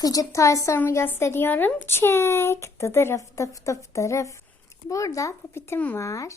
Sucuk tarzlarımı gösteriyorum. Çek. Dıdırıf tıf tıf dırıf. Burada pupitim var.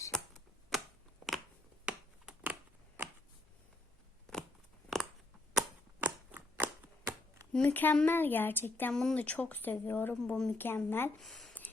Mükemmel gerçekten. Bunu da çok seviyorum. Bu mükemmel.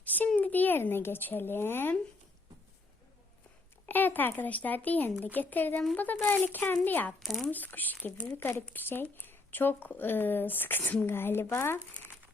Şimdi diğerine geçelim. Evet arkadaşlar diğerini de getirdim. Bu da böyle kendi yaptığım kuş gibi garip bir şey. Çok e, sıktım galiba.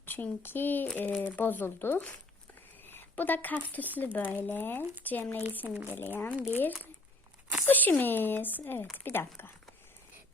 Çünkü e, bozuldu. Bu da kaktüslü böyle Cemre'yi simgeleyen bir kuşumuz. Evet bir dakika.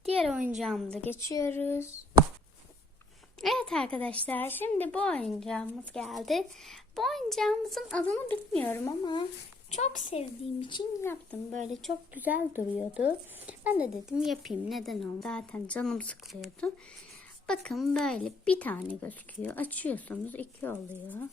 Diğer oyuncağımıza geçiyoruz. Evet arkadaşlar şimdi bu oyuncağımız geldi. Bu oyuncağımızın adını bilmiyorum ama çok sevdiğim için yaptım. Böyle çok güzel duruyordu. Ben de dedim yapayım neden oldu. Zaten canım sıkılıyordu. Bakın böyle bir tane gözüküyor. Açıyorsunuz iki oluyor.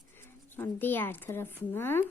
Sonra diğer tarafını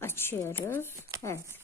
açıyoruz. Evet.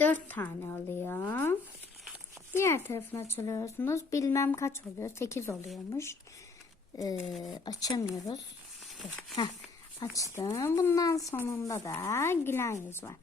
Dört tane oluyor. Diğer tarafını açıyorsunuz. Bilmem kaç oluyor. 8 oluyormuş. Ee, açamıyoruz. Heh, açtım. Bundan sonunda da gülen yüz var.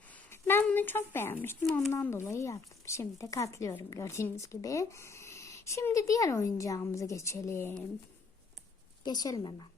Ben bunu çok beğenmiştim. Ondan dolayı yaptım. Şimdi de katlıyorum gördüğünüz gibi. Şimdi diğer oyuncağımıza geçelim. Geçelim hemen.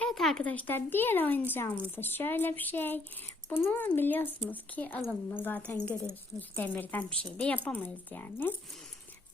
Evet arkadaşlar diğer oyuncağımız da şöyle bir şey. Bunu biliyorsunuz ki alınma zaten görüyorsunuz demirden bir şey de yapamayız yani.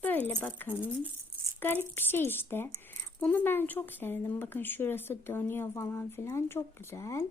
Böyle bakın garip bir şey işte. Bunu ben çok sevdim. Bakın şurası dönüyor falan filan çok güzel.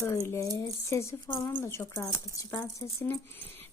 Böyle sesi falan da çok rahatlatıcı. Ben sesini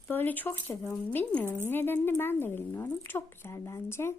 böyle çok seviyorum. Bilmiyorum nedenini ben de bilmiyorum. Çok güzel bence.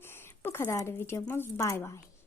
Bu kadar da videomuz. Bay bay.